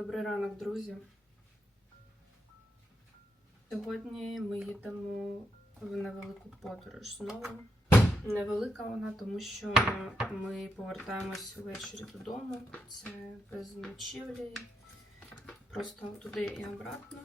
Добрий ранок, друзі. Сьогодні ми їдемо в невелику подорож знову. Невелика вона, тому що ми повертаємось ввечері додому. Це без ночівлі, просто туди і обратно.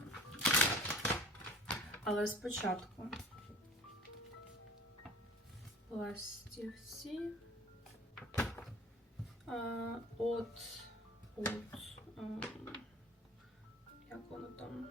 Але спочатку пластівці. От, от, як воно там?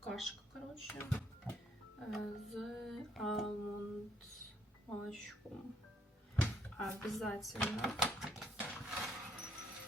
Кашка, коротше, е, з алмонд молочком. Обязательно.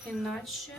Іначе,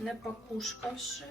не покушавши,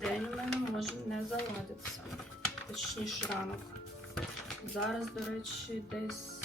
день у мене може не заладитися. Точніше ранок. Зараз, до речі, десь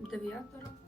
9 ранку.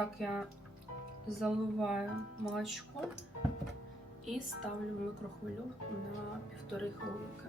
Отак я заливаю молочко і ставлю в на півтори хвилинки.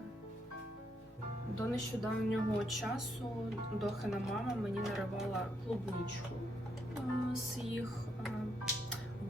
До нещодавнього часу дохина мама мені наривала клубничку з їх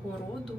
городу.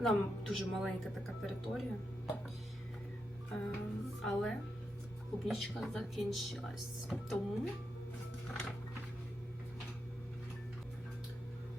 Нам дуже маленька така територія. Е, Але клубничка закінчилась. Тому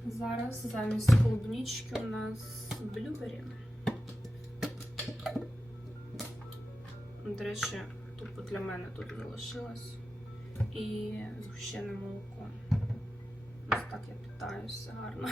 зараз замість клубнички у нас блюбері. До речі, тупо для мене тут залишилось. І згущене молоко. Ось так я питаюся гарно.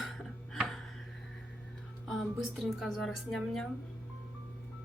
Бистренько зараз ням-ням.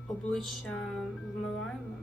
Обличчя вмиваємо,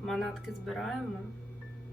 манатки збираємо,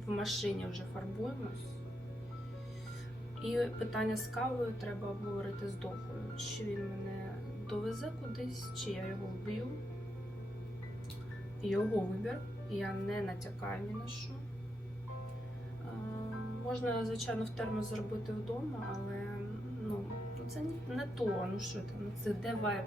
в машині вже фарбуємось. І питання з кавою треба обговорити з Дохою. Чи він мене довезе кудись, чи я його вб'ю. Його вибір. Я не натякаю ні на що. Можна, звичайно, в термос зробити вдома, але ну, це не- то. Ну що там, це де вайб?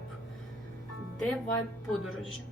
Де вайб подорожі?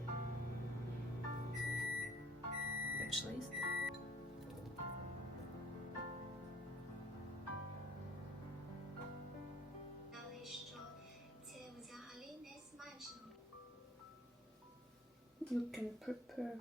You can prepare.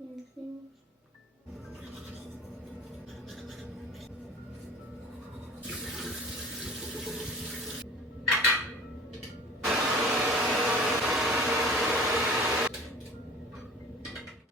anything.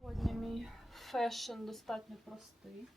Сьогодні мій фешн достатньо простий.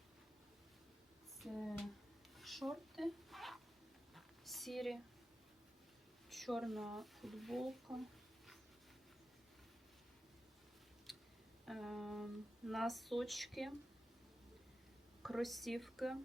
Це шорти сірі, чорна футболка. Е, носочки, кросівки.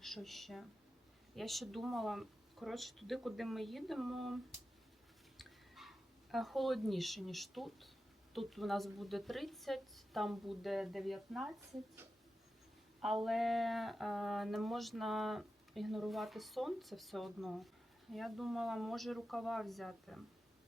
Що ще? Я ще думала, коротше, туди, куди ми їдемо, е, холодніше, ніж тут. Тут у нас буде 30, там буде 19, але е, не можна ігнорувати сонце все одно. Я думала, може рукава взяти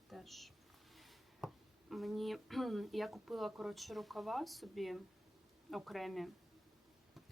теж. Мені я купила коротше рукава собі окремі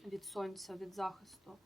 від сонця, від захисту.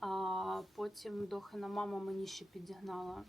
А потім дохина мама мені ще підігнала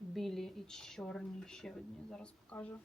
білі і чорні ще одні. Зараз покажу.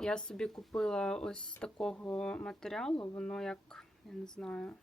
Я собі купила ось такого матеріалу, воно як, я не знаю,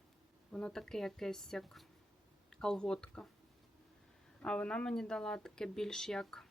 воно таке якесь як колготка. А вона мені дала таке більш як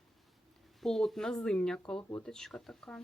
плотна зимня колготочка така.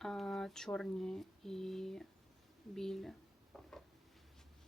А, чорні і білі.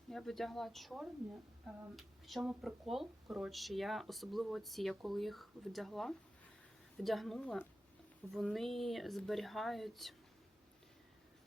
Я б одягла чорні. А, в чому прикол? Коротше, я особливо ці, я коли їх вдягла, вдягнула, вони зберігають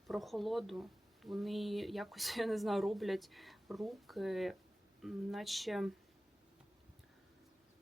прохолоду. Вони якось, я не знаю, роблять руки, наче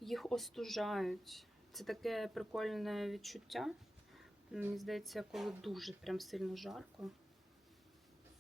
їх остужають. Це таке прикольне відчуття. Мені здається, коли дуже прям сильно жарко.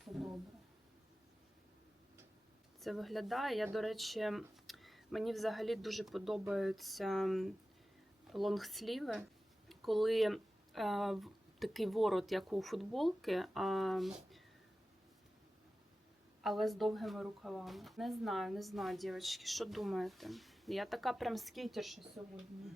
Це добре. Це виглядає. Я, до речі, Мені взагалі дуже подобаються лонгсліви, коли е, такий ворот, як у футболки, а, але з довгими рукавами. Не знаю, не знаю, дівчатки, що думаєте? Я така прям скейтерша сьогодні.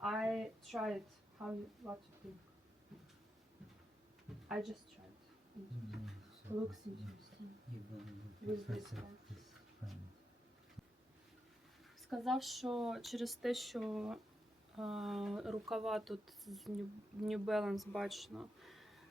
I tried. How you, what you think? I just tried. Looks interesting. With this. Сказав, що через те, що е, рукава тут з New, New Balance бачно,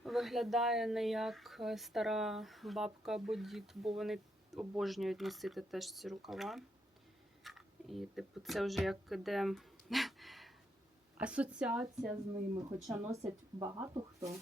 виглядає не як е, стара бабка або дід, бо вони обожнюють носити теж ці рукава. І, типу, це вже як іде асоціація з ними, хоча носять багато хто.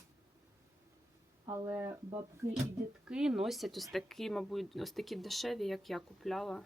Але бабки і дітки носять ось такі, мабуть, ось такі дешеві, як я купляла.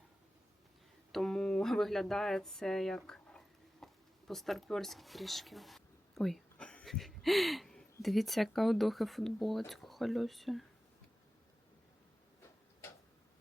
Тому виглядає це як по-старпьорськи трішки. Ой. Дивіться, яка у Дохи футболочку халюсю.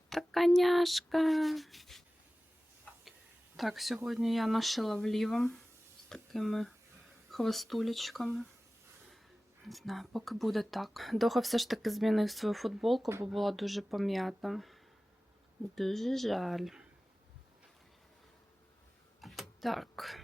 Така няшка. Так, сьогодні я нашила вліво з такими хвостулечками. Не знаю, поки буде так. Доха все ж таки змінив свою футболку, бо була дуже пом'ята. Дуже жаль. Так,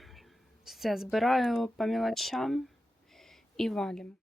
все, збираю по мелочам і валім.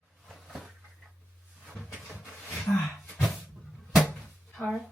Hard.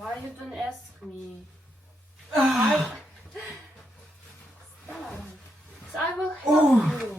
Why you don't ask me? I... So I will help you.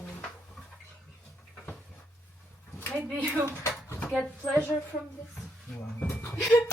Maybe you get pleasure from this.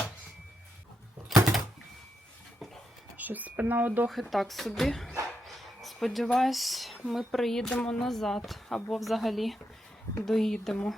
Щось спина у Дохи так собі. Сподіваюсь, ми приїдемо назад або взагалі доїдемо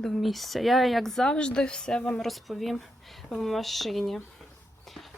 до місця. Я, як завжди, все вам розповім в машині.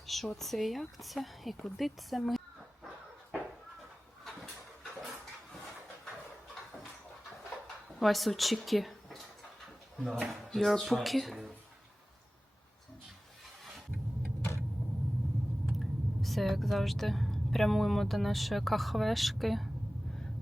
Що це, і як це і куди це ми. Pookie? to- Все як завжди. Прямуємо до нашої кахвешки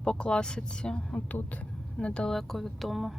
по класиці. Отут, недалеко від дому.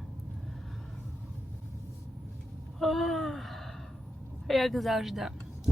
Як завжди,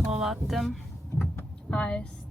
латте, айс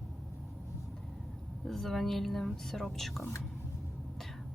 з ванільним сиропчиком.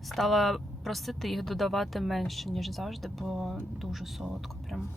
Стала просити їх додавати менше, ніж завжди, бо дуже солодко прям.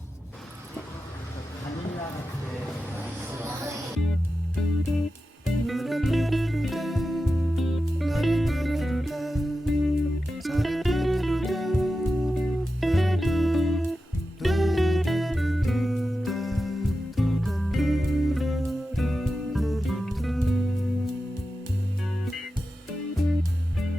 Thank latte.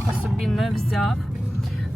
Вийшла, собі не взяв,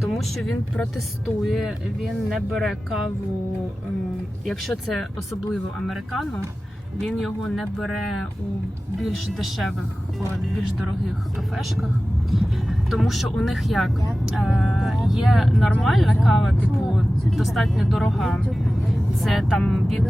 тому що він протестує, він не бере каву, ем, якщо це особливо американо, він його не бере у більш дешевих, більш дорогих кафешках. Тому що у них як е, є нормальна кава, типу достатньо дорога. Це там від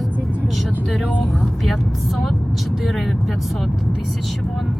4500, 4500 тисяч вон,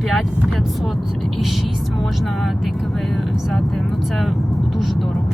5500 і 6 можна takeaway взяти. Ну це дуже дорого.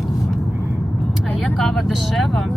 А є кава дешева,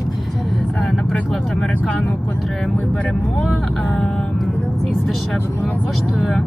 е, наприклад, американу, котре ми беремо е, із дешевих, воно коштує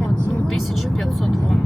ну, 1500 вон.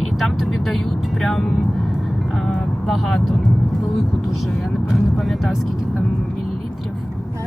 І там тобі дають прям е, багато, велику дуже. Я не пам'ятаю, скільки там мілілітрів.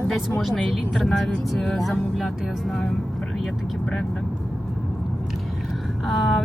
Десь можна і літр навіть е, замовляти, я знаю, є такі бренди.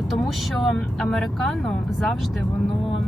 Тому що американо завжди воно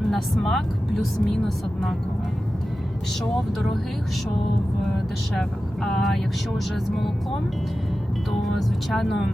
на смак плюс-мінус однакове. Що в дорогих, що в дешевих. А якщо вже з молоком, то звичайно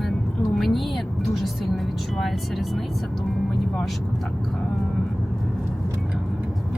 е, ну, мені дуже сильно відчувається різниця, тому мені важко так е,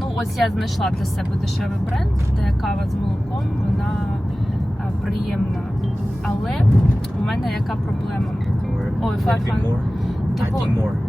Ну, ось я знайшла для себе дешевий бренд, де кава з молоком, вона а, приємна. Але у мене яка проблема? Find- more? Типу,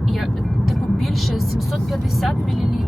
я, типу більше 750 мл,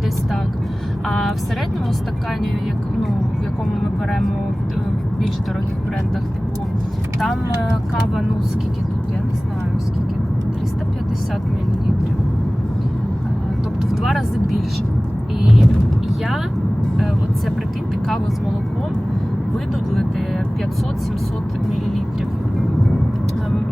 десь так. А в середньому стакані, як, ну, в якому ми беремо в, в більш дорогих брендах, типу, там е, кава, ну скільки тут, я не знаю, скільки 350 мл. Тобто в два рази більше. І я, е, оце прикиньте, каву з молоком видудлити 500-700 мл.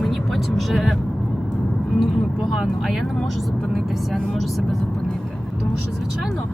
Мені потім вже ну, ну, погано, а я не можу зупинитися, я не можу себе зупинити. Тому що, звичайно,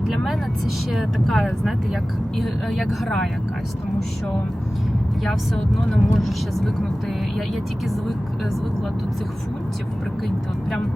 для мене це ще така, знаєте, як, як гра якась, тому що я все одно не можу ще звикнути. Я, я тільки звик, звикла до цих фунтів, прикиньте, от прям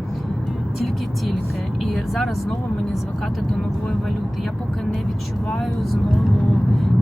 тільки-тільки. І зараз знову мені звикати до нової валюти. Я поки не відчуваю знову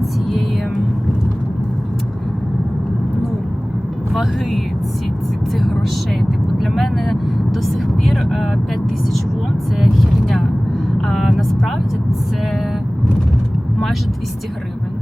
цієї ну, ваги ці, ці, цих грошей. Типу, для мене до сих пір е, 5 тисяч вон це херня. А насправді це майже 200 гривень.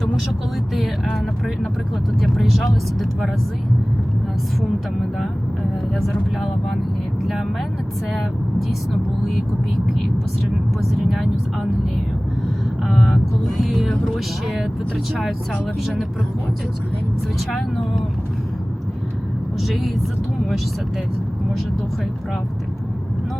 Тому що коли ти, е, наприклад, от я приїжджала сюди два рази е, з фунтами, да, е, я заробляла в Англії. Для мене це дійсно були копійки по зрівнянню з Англією. Коли гроші витрачаються, але вже не приходять, звичайно, вже і задумуєшся десь, може доха і прав. Типу. Ну,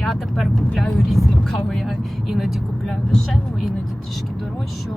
я тепер купляю різну каву. Я іноді купляю дешеву, іноді трішки дорожчу,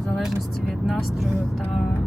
в залежності від настрою та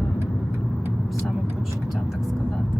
самопочуття, так сказати.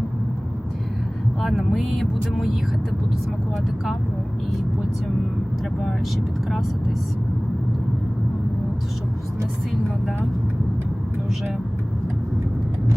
Ладно, ми будемо їхати, буду смакувати каву і потім треба ще підкраситись. От, щоб не сильно, да, вже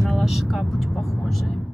на лашка будь похожий.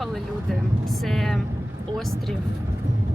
Приїхали, люди. Це острів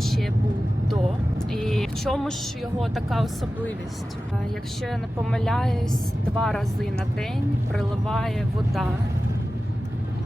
Чебудо. І в чому ж його така особливість? Якщо я не помиляюсь, два рази на день приливає вода,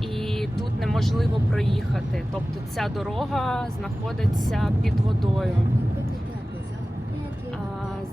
і тут неможливо проїхати. Тобто ця дорога знаходиться під водою.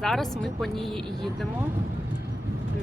Зараз ми по ній їдемо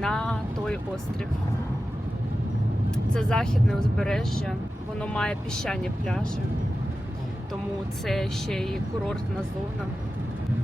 на той острів. Це західне узбережжя, воно має піщані пляжі, тому це ще і курортна зона.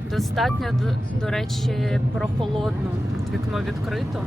Достатньо, до, речі, прохолодно. Вікно відкрито,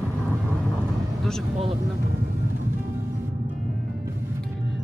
дуже холодно.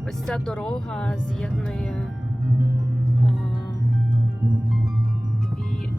Ось ця дорога з'єднує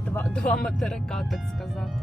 два, два материка, так сказати.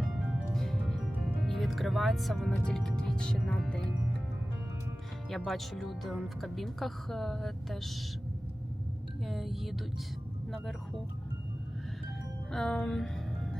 І відкривається вона тільки двічі на день. Я бачу, люди в кабінках е, теж е, їдуть наверху. Ем,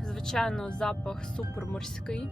звичайно, запах суперморський.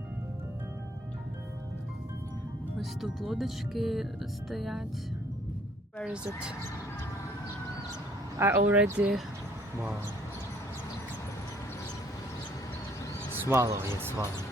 Ось тут лодочки стоять. Where is it? I already Wow. Swallow, yeah, swallow.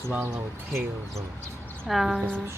Swallow tail boat. uh,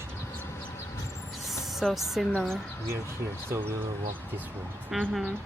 so similar. we are here, so we will walk this road. Угу.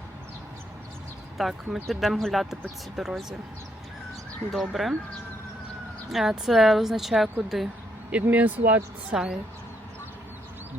Так, ми підемо гуляти по цій дорозі. Добре. А це означає куди? It means what side?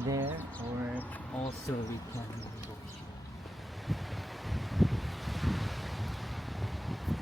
There, or also we can go.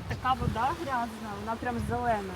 Така вода грязна, вона прям зелена.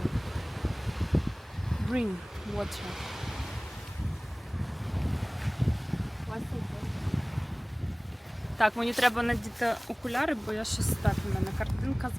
Green water. Так, мені треба надіти окуляри, бо я щось так у мене картинка.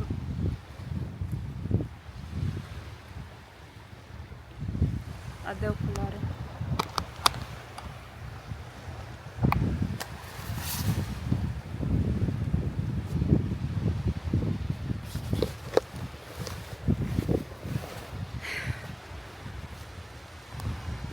А де окуляри?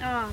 А.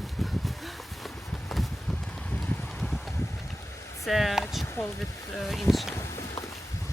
Це від е, іншого.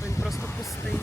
Він просто пустий.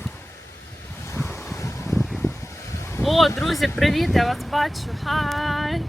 О, друзі, привіт! Я вас бачу. Хай!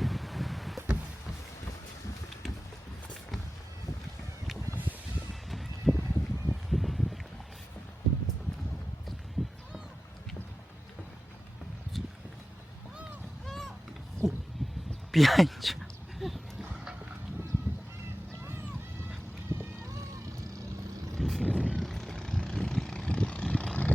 П'ять.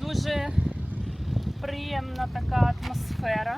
Дуже приємна атмосфера.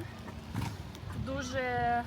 Дуже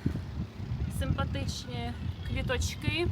симпатичні квіточки.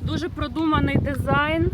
Дуже продуманий дизайн.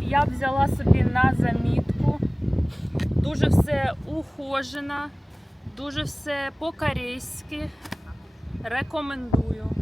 Я взяла собі на замітку. Дуже все ухожено, дуже все по-корейськи. Рекомендую.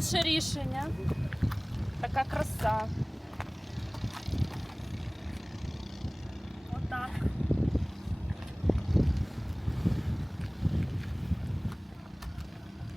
Інше рішення. Така краса. Отак.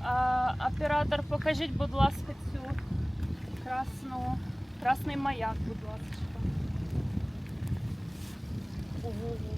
А, оператор, покажіть, будь ласка, цю красну, красний маяк, будь ласка. Ого.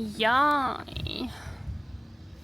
Yay.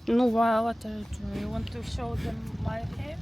No, why, what are you doing? You want to show them my hair?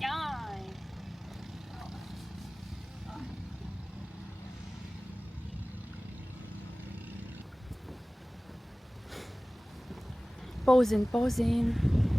Yay. Posing, posing.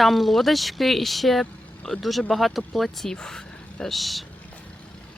Там лодочки і ще дуже багато платів теж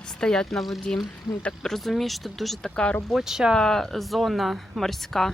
стоять на воді. Я так розумію, що тут дуже така робоча зона морська.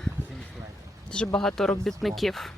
Дуже багато робітників.